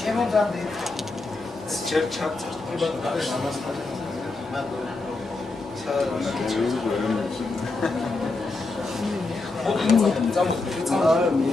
შემოგამდე ჯერ ჩავწერ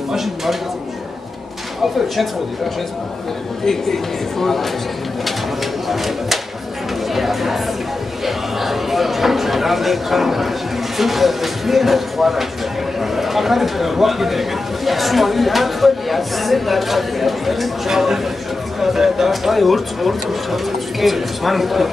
მაშინ მარიკა აფერ ჩენს მოდი რა ჩენს კი კი კი რამდენ تسميها اخواننا اخذت الوقت شو الان تولي السنه هاي ورت ورت كيف ما نقدر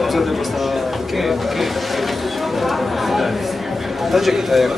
كيف كيف تجيك تايك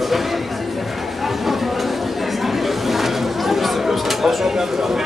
Thank you.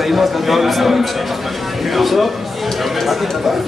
და იმას გადავისწავლე ისო აკეთება ეს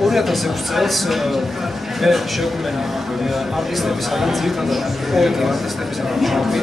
2006 წელს მე შეგვიმენა არტისტებისგან ძირითადად პოეტი არტისტებისგან შევი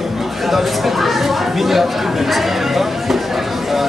და ვიცით მინი აქტივების ხდება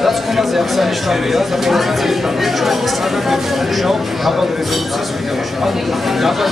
რაც ყველაზე აღსანიშნავია და ყველაზე ძირითადად ჩვენ საგაბედო შოუ აბალ რეზოლუციის ვიდეოში ანუ დაბალ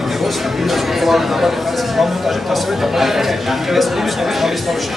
ვიდეოს ყოველ დაბალ მომონტაჟით ასევე დაბალ ეს ის არის თავში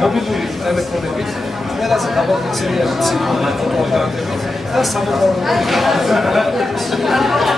მობილური ტელეფონებით ყველაზე დაბალ ცილიაცი ფოტოაპარატებით და სამოყვარულო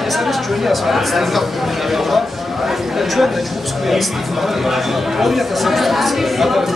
ეს არის ჩვენი ასპარეზი ჩვენ ჯგუფს გვიაქვს 2006 წელს გადავიდა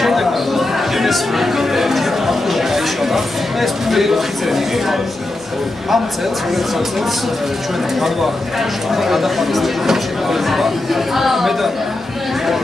შემდეგ ეს ეს პირველი ხიძები ამ წელს 2006 წელს ჩვენ განვა გადახადეს შეგვიძლია მე და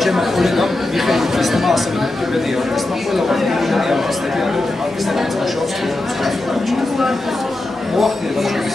ჩემო კოლეგამ მიხეილ კრისტმა ასევე ვიკიპედია არტისტმა ყველა ვიკიპედია არტისტები ანუ არტისტები მუშაობს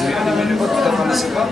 რეანიმირება დათანხმება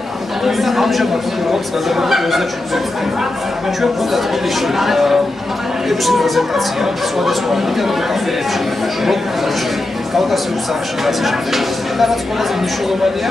და ამჟამად როგორც გადაღებული 27 წელი ჩვენ გვქონდა თბილისში ექვსი პრეზენტაცია სხვადასხვა ინტერნეტ კაფეებში კავკასიის სამში ასე შემდეგ და რაც ყველაზე მნიშვნელოვანია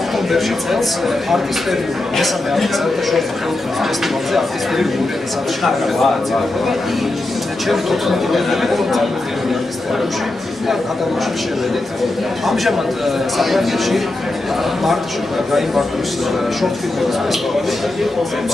ოქტომბერში წელს არტისტები მესამე არტისტთა შოუს ფესტივალზე არტისტები მოდი სამში და ჩემი 14 მედალი წარმოდგენილი არტისტებში და კატალოგში შევედით. ამჟამად საფრანგეთში მარტში გაიმართოს შორტ ფილმების ფესტივალი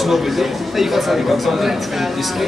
ცნობილი და იქაც არის გაგზავნილი ჩვენი დისკი.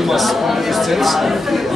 იმას სცენს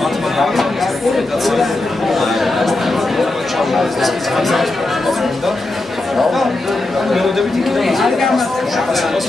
მათმა გააკეთეს რეკომენდაცია Հայաստանում չամարզեցից հազար მელოდებით იქნება არ გამართავს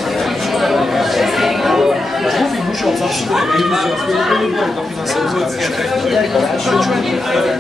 ჯგუფი მუშაობს აბსოლუტურად ელიზიას და ფინანსებს ჩვენ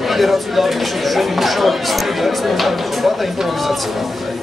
ფედერაცია და ჩვენი მუშაობის სტილი სპონტანურობა და იმპროვიზაცია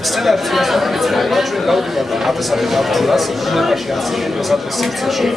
სცენარის მასშტაბით ჩვენ გავდივართ აფესარეთ ავტორას ინებაში აცილებას ადრეს სექციაში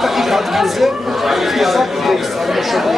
და იქ ადგილზე ის წარმოშობა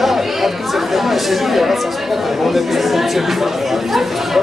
და ადგილზე ხდება ესეთი რაღაც ასაკობრივი როლები ფუნქციები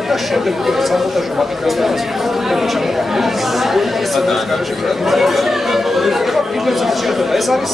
და შემდეგ სამონტაჟო მატერიალს ეს არის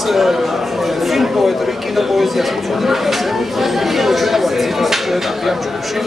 ფილმ პოეტრი, კინოპოეზიას მოწოდებენ ასე. ჩვენ ვარ ძირითადად პოეტები ამ ჯგუფში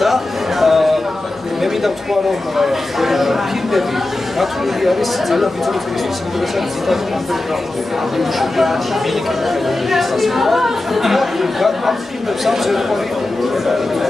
და მე მინდა ვთქვა რომ ფილმები გათვლილი არის ძალიან ვიწრო წესის ინტერესად ძირითადად ანდერგრაუნდი. ამ ფილმებს ამ ზერკორი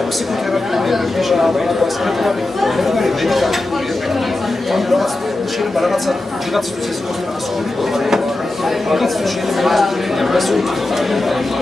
ფსიქოთერაპიული ეფექტი ბასკეტბოლი როგორი მედიკამენტური ეფექტი ან რაღაც შეიძლება რაღაცა ვიღაცისთვის ეს იყოს ასული რაღაც შეიძლება ეს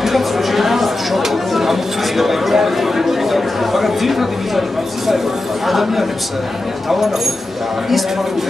ვიღაც შეიძლება შოკი გამოწვევა მაგრამ ძირითადად ვიზარი ვიხარო ადამიანებს დავანახოთ ის თვალები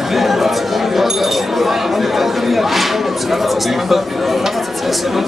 ანუ ადამიანის ცხოვრების რაღაცა სტანდარტი რაღაცა წესები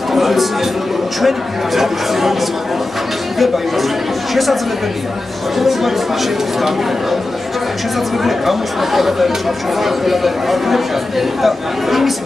ჩვენი ხდება იმას შესაძლებელია ყოველგვარი შეთვის გამიგება შესაძლებელია გამოსვლა ყველაფერი ჩარჩოება ყველაფერი აკეთებდა და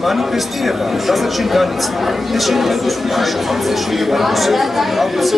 მანიფესტირება, რასაც შენ განიცდი. ეს შენ განიცდია, ეს შენ განიცდია, რაღაცა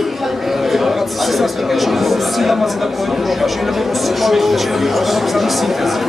სისასტიკეში, სილამაზე და პოეტურობა, შეიძლება იყოს სიყვარული და შეიძლება იყოს ეს არის სინთეზი.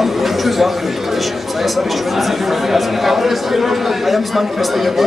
ამ ჩვენ ვახერხებთ. ეს არის ჩვენი ძირითადი აი ამის მანიფესტირება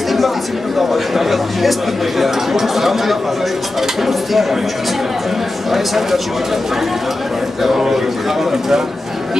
სტიგმატიც იყო დავარქვა. ეს ფიგურა გამოდიოდა ეს არის გაჩვენება.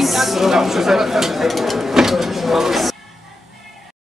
ინტაქტი